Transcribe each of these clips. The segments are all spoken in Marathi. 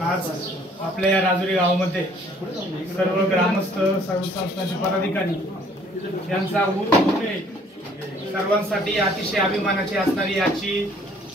आज आपल्या या राजुरी गावामध्ये सर्व ग्रामस्थ सर्व संस्थांचे पदाधिकारी यांचा ऊर सर्वांसाठी अतिशय अभिमानाची असणारी याची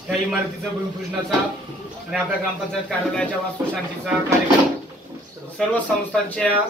या इमारतीचा भूमिपूजनाचा आणि आपल्या ग्रामपंचायत कार्यालयाच्या वास्तुशांतीचा कार्यक्रम. सर्व संस्थांच्या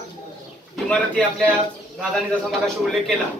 इमारती आपल्या दादानी जसा मगाशी उल्लेख केला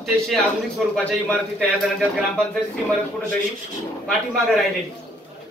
अतिशय आधुनिक स्वरूपाच्या इमारती तयार झाल्या त्यात ग्रामपंचायतीची इमारत कुठेतरी पाठीमागे राहिलेली.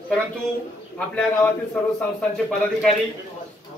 परंतु आपल्या गावातील सर्व संस्थांचे पदाधिकारी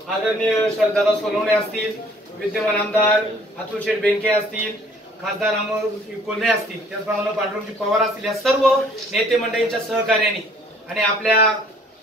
आदरणीय शरदादा सोलवणे असतील विद्यमान आमदार अतुल शेठ बेंके असतील खासदार अमोल कोल्हे असतील त्याचप्रमाणे पांडुरंगजी पवार असतील या सर्व नेते मंडळींच्या सहकार्याने आणि आपल्या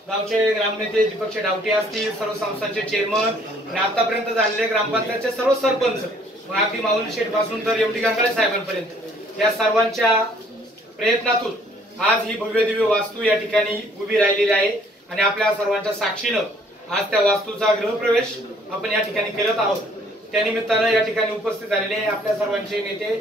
गावचे ग्रामनेते दीपक डावटे असतील सर्व संस्थांचे चेअरमन आणि आतापर्यंत झालेले ग्रामपंचायतचे सर्व सरपंच मग अगदी माऊली शेठपासून तर एवढी गांगळे साहेबांपर्यंत. या सर्वांच्या प्रयत्नातून आज ही भव्य दिव्य वास्तू या ठिकाणी उभी राहिलेली आहे आणि आपल्या सर्वांच्या साक्षीनं आज त्या वास्तूचा गृहप्रवेश आपण या ठिकाणी करत आहोत. त्यानिमित्तानं या ठिकाणी उपस्थित झालेले आपल्या सर्वांचे नेते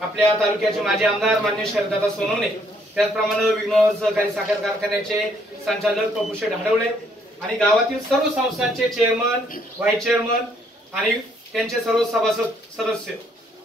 आपल्या तालुक्याचे माजी आमदार मान्य शरदादा सोनवणे त्याचप्रमाणे विघ्नवर सहकारी साखर कारखान्याचे संचालक प्रभूषे ढाडवले आणि गावातील सर्व संस्थांचे चेअरमन व्हाईस चेअरमन आणि त्यांचे सर्व सभासद सदस्य.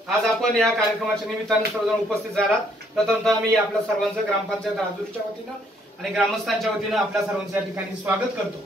आज आपण या कार्यक्रमाच्या निमित्तानं सर्वजण उपस्थित झालात. प्रथमतः मी आपल्या सर्वांचं ग्रामपंचायत राजूरच्या वतीनं आणि ग्रामस्थांच्या वतीनं आपल्या सर्वांचं या ठिकाणी स्वागत करतो.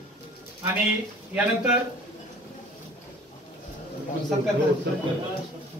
आणि यानंतर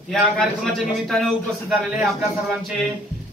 या कार्यक्रमाच्या निमित्तानं उपस्थित झालेले आपल्या सर्वांचे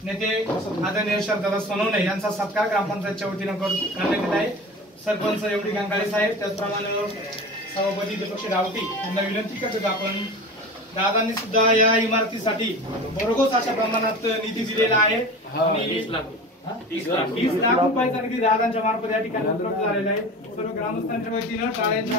नेते आदरणीय शरदादा सोनवणे यांचा सत्कार ग्रामपंचायतच्या वतीनं करण्यात येत आहे. सरपंच एवढी गंगाळे साहेब त्याचप्रमाणे सभापती दीपक रावटी यांना विनंती करतो की आपण दादांनी सुद्धा या इमारतीसाठी बरोबर अशा प्रमाणात निधी दिलेला आहे. आणि हा? वीस लाख रुपयाचा निधी दादांच्या मार्फत या ठिकाणी उपलब्ध झालेला आहे. सर्व ग्रामस्थांच्या वतीनं टाळ्यांच्या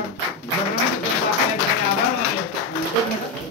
आभार मानले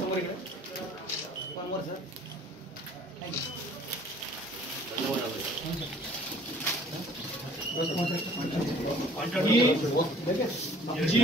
समोर इकडे. ही जी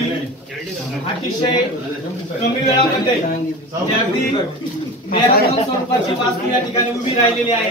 अतिशय कमी वेळामध्ये अगदी मॅरेथॉन स्वरूपाची वास्तू या ठिकाणी उभी राहिलेली आहे.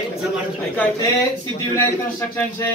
ते सिद्धिविनायक कन्स्ट्रक्शनचे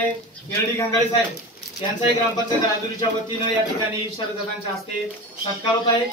येरडी गंगाळे साहेब यांचाही ग्रामपंचायत राजुरीच्या वतीनं या ठिकाणी शरदांच्या हस्ते सत्कार होत आहे.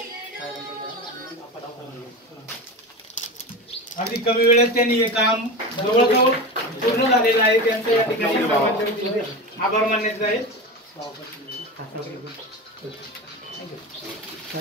अगदी कमी वेळेत त्यांनी हे काम जवळजवळ पूर्ण झालेलं आहे. त्यांचं या ठिकाणी आभार मानण्यात आहे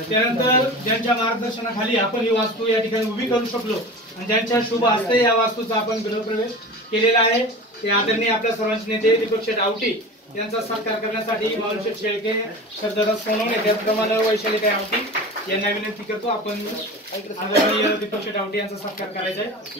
त्यानंतर ज्यांच्या मार्गदर्शनाखाली आपण ही वास्तू या ठिकाणी उभी करू शकलो आणि ज्यांच्या शुभ हस्ते या वास्तूचा आपण गृहप्रवेश केलेला आहे ते आदरणीय आपल्या सर्वांचे नेते दीपक्ष डावटी यांचा सत्कार करण्यासाठी मानुषेठ शेळके श्रद्धादास सोनवणे त्याचप्रमाणे वैशाली आवटी यांना विनंती करतो आपण आदरणीय दीपक डावटी यांचा सत्कार करायचा आहे.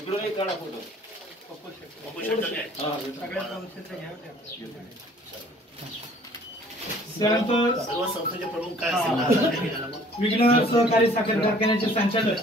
विघ्न सहकारी साखर कारखान्याचे संचालक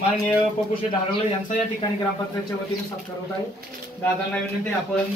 माननीय पपुषे ढारवळे यांचा या ठिकाणी ग्रामपंचायतच्या वतीने सत्कार होत आहे. दादांना विनंती आपण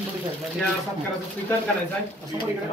या सत्काराचा स्वीकार करायचा आहे. समोर इकडे.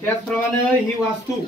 त्याचप्रमाणे ही वास्तू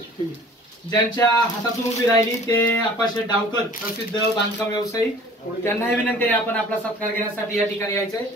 ज्यांच्या हातातून उभी राहिली ते अपाशे डावकर प्रसिद्ध बांधकाम व्यावसायिक त्यांना हे विनंती आहे आपण आपला सत्कार घेण्यासाठी या ठिकाणी यायचंय.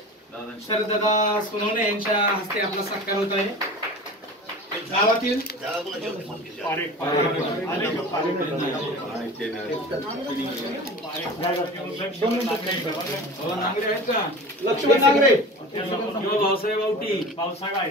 शरददादा सोनवणे यांच्या हस्ते आपला सत्कार होत आहे. गावातील? दादा केले? लक्ष्मण नागरे. भाऊसाहेब आवटी. पावसाळा आहे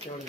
जनता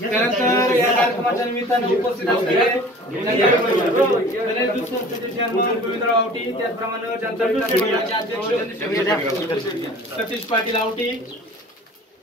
त्यानंतर या कार्यक्रमाच्या निमित्ताने उपस्थित गोविंदराव आवटी त्याचप्रमाणे जनता अध्यक्ष सतीश पाटील आवटी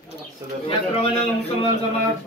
त्याचप्रमाणे मुसलमान समाज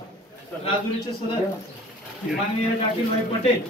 राजुरीचे सदस्य माननीय जाकीरभाई पटेल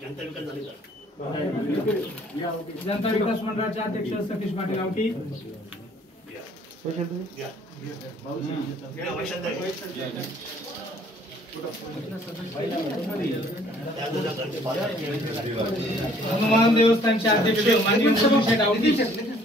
जनता विकास झाली का जनता विकास मंडळाचे अध्यक्ष सतीश पाटील आवटी हनुमान देवस्थानचे अध्यक्ष माननीय सुधीर शेठ आवटी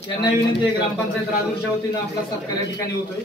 यांना विनंती आहे ग्रामपंचायत राजूरच्या वतीनं आपला सत्कार या ठिकाणी होतोय.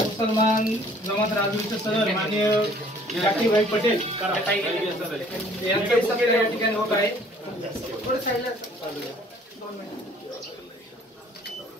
मुसलमान जमात राजूरचे सदर माननीय जाकीरभाई पटेल.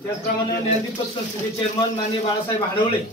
त्याचप्रमाणे न्यायदीपक संस्थेचे चेअरमन माननीय बाळासाहेब हाडवळे.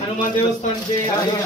हनुमान देवस्थानचे माननीय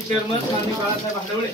चेअरमन माननीय बाळासाहेब हाडवळे.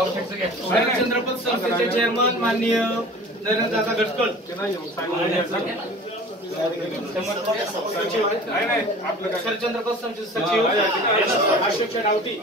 चंद्रपत संस्थेचे चेअरमन माननीय नरेंद्रदादा गटकळ संस्थेचे सचिव अशोक शेडावटी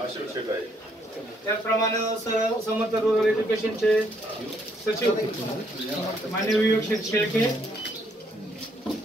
त्याचप्रमाणे सर समर्थ रुरल एज्युकेशनचे सचिव मान्य विवेक शेळके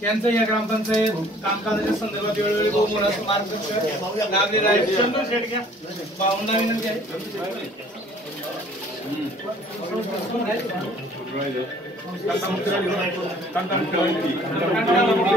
यांचं या ग्रामपंचायत कामकाजाच्या संदर्भात वेळोवेळी बहुमोलाचं मार्गदर्शन लाभलेलं आहे. शंभर शेठ घ्या भावना विनंती आहे.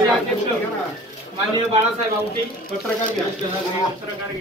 अध्यक्ष माननीय बाळासाहेब आवटी. पत्रकार पत्रकार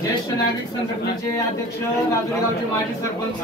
ज्येष्ठ नागरिक संघटनेचे अध्यक्ष राजुरीगावचे माजी सरपंच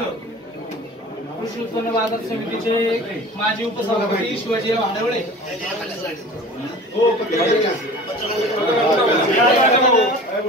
कृषी उत्पन्न बाजार समितीचे माजी उपसभापती शिवाजीराव हाडवळे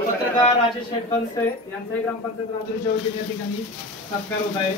पत्रकार राजेश शेटकनसे यांचाही ग्रामपंचायत राजुरीच्या वतीने या ठिकाणी सत्कार होत आहे.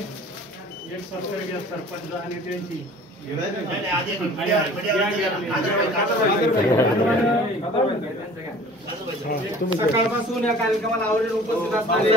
एक सत्कार घ्या सरपंच आणि त्यांची. सकाळपासून या कार्यक्रमाला आवडेल उपस्थित असणारे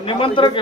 निमंत्रक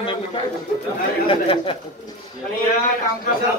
आणि या कामकाजात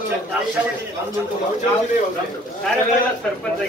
सरपंच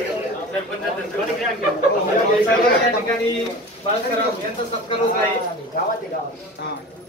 सर्व ठिकाणी यांचा सत्कार होत आहे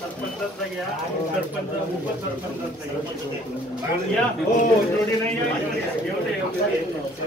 सरपंचाचा घ्या सरपंच उपसरपंचाचा घ्या या हो जोडी नाही या एवढे एवढे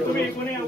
तुम्ही या.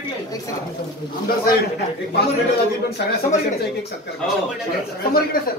आमदार साहेब एक पाच मिनिटं लागतील पण सगळ्या सदस्यांचा एक एक सत्कार करा. समोर इकडे सर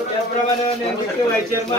त्याप्रमाणे नेमके व्हाईस चेअरमन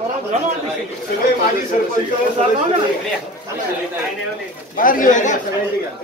सगळे माजी सरपंच सदस्य. बाहेर घेऊ का?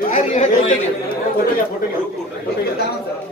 बाहेर घेऊ. फोटो घ्या फोटो घ्या फोटो घ्या.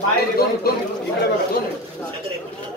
बाहेर येऊन दोन- इकडे बघा.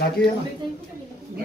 बाकी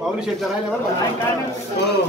माऊली शेटचा राहिला बरं? हो,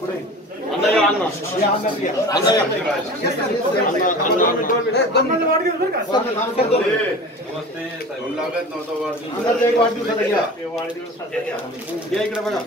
पुढे. या इकडे बघा.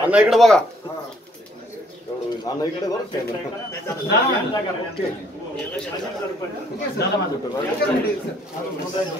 अण्णा इकडे बघा. नाना इकडे बरं कॅमेरा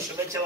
शुभेच्छा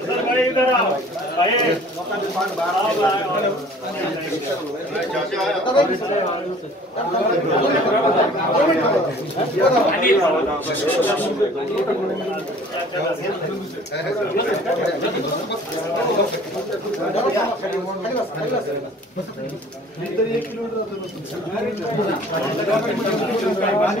वाटल्या.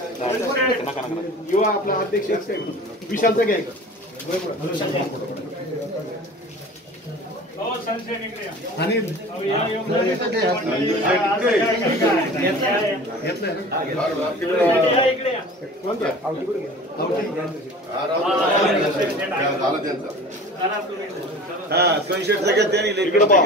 युवा आपला अध्यक्ष विशालचा घ्या इकडं. आणि कोणत्या? हा संशयचा घ्या त्याने लय इकडं पहा.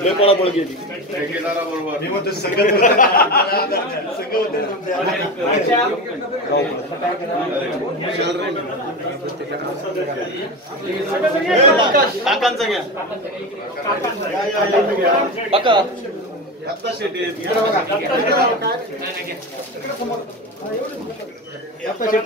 लय पळापळ केली मी म्हणतो होते तुमच्या. काकांचा घ्या. काका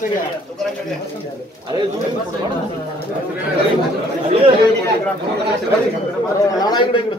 घ्या अरे जुळून पुढे. लावणा इकडे इकडे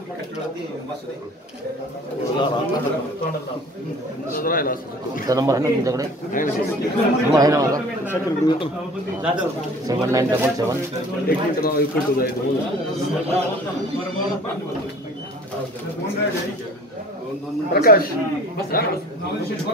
तुमचा नंबर आहे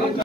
ना